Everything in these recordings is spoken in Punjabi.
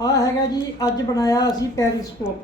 ਆ ਹੈਗਾ ਜੀ, ਅੱਜ ਬਣਾਇਆ ਅਸੀਂ ਪੈਰੀਸਕੋਪ।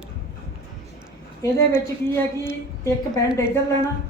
ਇਹਦੇ ਵਿੱਚ ਕੀ ਹੈ ਕਿ ਇੱਕ ਪੈਂਡ ਇੱਧਰ ਲੈਣਾ,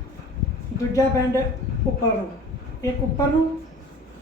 ਦੂਜਾ ਬੈਂਡ ਉੱਪਰ ਨੂੰ। ਇੱਕ ਉੱਪਰ ਨੂੰ,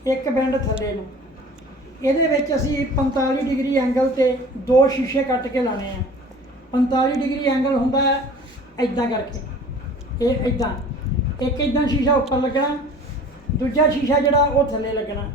ਇੱਕ ਬੈਂਡ ਥੱਲੇ ਨੂੰ। ਇਹਦੇ ਵਿੱਚ ਅਸੀਂ 45 ਡਿਗਰੀ ਐਂਗਲ ਤੇ ਦੋ ਸ਼ੀਸ਼ੇ ਕੱਟ ਕੇ ਲਾਣੇ ਆ। 45 ਡਿਗਰੀ ਐਂਗਲ ਹੁੰਦਾ ਹੈ ਇਦਾਂ ਕਰਕੇ। ਇਹ ਇਦਾਂ ਇੱਕ ਇਦਾਂ ਸ਼ੀਸ਼ਾ ਉੱਪਰ ਲੱਗਣਾ, ਦੂਜਾ ਸ਼ੀਸ਼ਾ ਜਿਹੜਾ ਉਹ ਥੱਲੇ ਲੱਗਣਾ।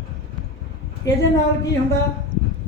ਇਹਦੇ ਨਾਲ ਕੀ ਹੁੰਦਾ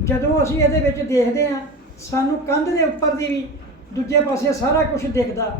ਜਦੋਂ ਅਸੀਂ ਇਹਦੇ ਵਿੱਚ ਦੇਖਦੇ ਹਾਂ, ਸਾਨੂੰ ਕੰਧ ਦੇ ਉੱਪਰ ਦੀ ਵੀ ਦੂਜੇ ਪਾਸੇ ਸਾਰਾ ਕੁਝ ਦਿਖਦਾ।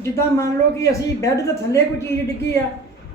ਜਿੱਦਾਂ ਮੰਨ ਲਓ ਕਿ ਅਸੀਂ ਬੈੱਡ ਦੇ ਥੱਲੇ ਕੋਈ ਚੀਜ਼ ਡਿੱਗੀ ਆ,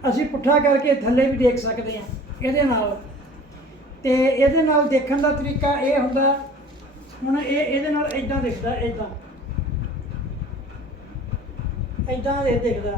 ਅਸੀਂ ਪੁੱਠਾ ਕਰਕੇ ਥੱਲੇ ਵੀ ਦੇਖ ਸਕਦੇ ਹਾਂ, ਇਹਦੇ ਨਾਲ। ਤੇ ਇਹਦੇ ਨਾਲ ਦੇਖਣ ਦਾ ਤਰੀਕਾ ਇਹ ਹੁੰਦਾ, ਹੁਣ ਇਹ ਇਹਦੇ ਨਾਲ ਇਦਾਂ ਦਿਖਦਾ ਇਦਾਂ ਇਦਾਂ ਦੇ ਦਿਖਦਾ।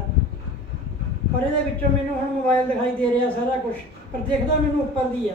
ਪਰ ਇਹਦੇ ਵਿੱਚੋਂ ਮੈਨੂੰ ਹੁਣ ਮੋਬਾਈਲ ਦਿਖਾਈ ਦੇ ਰਿਹਾ ਸਾਰਾ ਕੁਝ ਪਰ ਦੇਖਦਾ ਮੈਨੂੰ ਉੱਪਰ ਦੀ ਆ।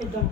ਇਦਾਂ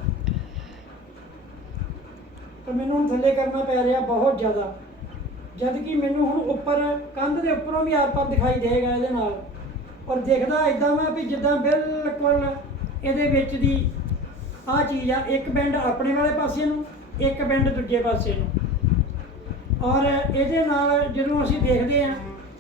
ਪਰ ਮੈਨੂੰ ਹੁਣ ਥੱਲੇ ਕਰਨਾ ਪੈ ਰਿਹਾ ਬਹੁਤ ਜ਼ਿਆਦਾ। ਜਦ ਕਿ ਮੈਨੂੰ ਹੁਣ ਉੱਪਰ, ਕੰਧ ਦੇ ਉੱਪਰੋਂ ਵੀ ਆਰ-ਪਾਰ ਦਿਖਾਈ ਦੇਗਾ ਇਹਦੇ ਨਾਲ। ਔਰ ਦੇਖਦਾ ਇਦਾਂ ਵਾ ਵੀ ਜਿੱਦਾਂ ਬਿਲਕੁਲ ਇਹਦੇ ਵਿੱਚ ਦੀ ਆਹ ਚੀਜ਼ ਆ, ਇੱਕ ਬੈਂਡ ਆਪਣੇ ਵਾਲੇ ਪਾਸੇ ਨੂੰ, ਇੱਕ ਬੈਂਡ ਦੂਜੇ ਪਾਸੇ ਨੂੰ। ਔਰ ਇਹਦੇ ਨਾਲ ਜਦੋਂ ਅਸੀਂ ਦੇਖਦੇ ਆ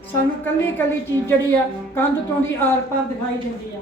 ਸਾਨੂੰ ਕੱਲੀ ਕੱਲੀ ਚੀਜ਼ ਜਿਹੜੀ ਆ, ਕੰਧ ਤੋਂ ਦੀ ਆਰ-ਪਾਰ ਦਿਖਾਈ ਦਿੰਦੀ ਆ।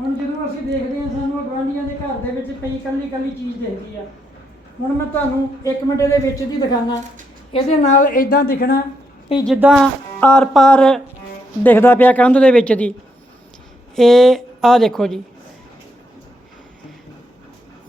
ਹੁਣ ਜਦੋਂ ਅਸੀਂ ਦੇਖਦੇ ਹਾਂ ਸਾਨੂੰ ਗਵਾਂਢੀਆਂ ਦੇ ਘਰ ਦੇ ਵਿੱਚ ਪਈ ਕੱਲੀ ਕੱਲੀ ਚੀਜ਼ ਦਿਖਦੀ ਆ। ਹੁਣ ਮੈਂ ਤੁਹਾਨੂੰ 1 ਮਿੰਟ ਦੇ ਵਿੱਚ ਦੀ ਦਿਖਾਣਾ ਇਹਦੇ ਨਾਲ ਇਦਾਂ ਦਿਖਣਾ ਵੀ ਜਿੱਦਾਂ ਆਰ-ਪਾਰ ਦਿਖਦਾ ਪਿਆ ਕੰਧ ਦੇ ਵਿੱਚ ਦੀ। ਇਹ ਆਹ ਦੇਖੋ ਜੀ।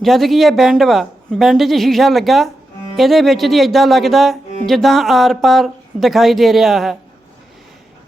ਜਦ ਕਿ ਇਹ ਬੈਂਡ ਵਾ, ਬੈਂਡ 'ਚ ਸ਼ੀਸ਼ਾ ਲੱਗਾ, ਇਹਦੇ ਵਿੱਚ ਦੀ ਇਦਾਂ ਲੱਗਦਾ ਜਿੱਦਾਂ ਆਰ-ਪਾਰ ਦਿਖਾਈ ਦੇ ਰਿਹਾ ਹੈ।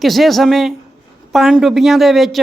ਕਿਸੇ ਸਮੇਂ ਪੰਜ ਡੁੱਬੀਆਂ ਦੇ ਵਿੱਚ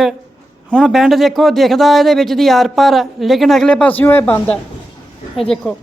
ਹੁਣ ਬੈਂਡ ਦੇਖੋ ਦਿਖਦਾ ਇਹਦੇ ਵਿੱਚ ਦੀ ਆਰ-ਪਾਰ ਹੈ, ਲੇਕਿਨ ਅਗਲੇ ਪਾਸਿਓਂ ਇਹ ਬੰਦ ਹੈ। ਇਹ ਦੇਖੋ।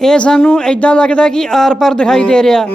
ਇਹ ਸਾਨੂੰ ਇਦਾਂ ਲੱਗਦਾ ਕਿ ਆਰ-ਪਾਰ ਦਿਖਾਈ ਦੇ ਰਿਹਾ।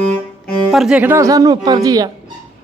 ਪਰ ਦਿਖਦਾ ਸਾਨੂੰ ਉੱਪਰ ਦੀ ਆ।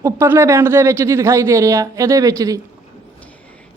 ਉੱਪਰਲੇ ਬੈਂਡ ਦੇ ਵਿੱਚ ਦੀ ਦਿਖਾਈ ਦੇ ਰਿਹਾ ਇਹਦੇ ਵਿੱਚ ਦੀ।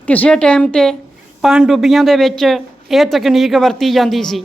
ਕਿਸੇ ਟਾਈਮ ਤੇ ਪੰਜ ਡੁੱਬੀਆਂ ਦੇ ਵਿੱਚ ਇਹ ਤਕਨੀਕ ਵਰਤੀ ਜਾਂਦੀ ਸੀ।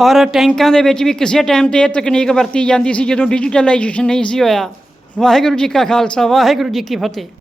ਔਰ ਟੈਂਕਾਂ ਦੇ ਵਿੱਚ ਵੀ ਕਿਸੇ ਟਾਈਮ ਤੇ ਇਹ ਤਕਨੀਕ ਵਰਤੀ ਜਾਂਦੀ ਸੀ ਜਦੋਂ ਡਿਜੀਟਲਾਈਜੇਸ਼ਨ ਨਹੀਂ ਸੀ ਹੋਇਆ। ਵਾਹਿਗੁਰੂ ਜੀ ਕਾ ਖਾਲਸਾ ਵਾਹਿਗੁਰੂ ਜੀ ਕੀ ਫਤਿਹ।